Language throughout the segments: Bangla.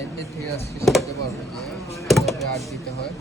ভাই থেকে আজকে শিখতে পারব যে আর্ট দিতে হয়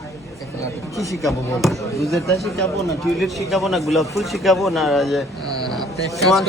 কি শিখাবো বল? দুধেরটা শিখাবো না টিউলিপ শিখাবো না গোলাপ ফুল শিখাবো না যে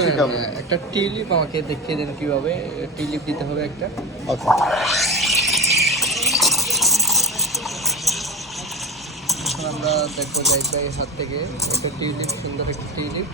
শিখাবো। একটা টিউলিপ আমাকে দেখিয়ে দেন কীভাবে টিউলিপ দিতে হবে একটা। ওকে আমরা দেখব ভাইয়ের হাত থেকে। একটা টিউলিপ সুন্দর একটা টিউলিপ।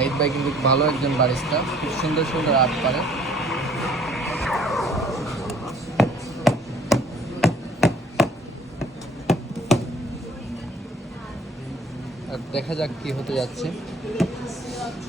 জাহিদ ভাই কিন্তু ভালো একজন বারিস্তা। খুব সুন্দর সুন্দর আর্ট পারে আর দেখা যাক কি হতে যাচ্ছে।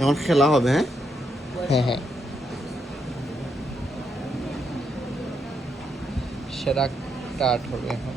এখন খেলা হবে হ্যাঁ? হ্যাঁ হ্যাঁ। সেরা কাট হবে এখন।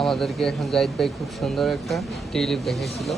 আমাদেরকে এখন জাহিদ ভাই খুব সুন্দর একটা টিউলিপ দেখেছিল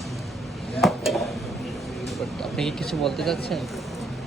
আপনি কি কিছু বলতে চাচ্ছেন?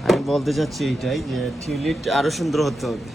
আমি বলতে চাচ্ছি এইটাই যে টিউলিপ আরও সুন্দর হতে হবে।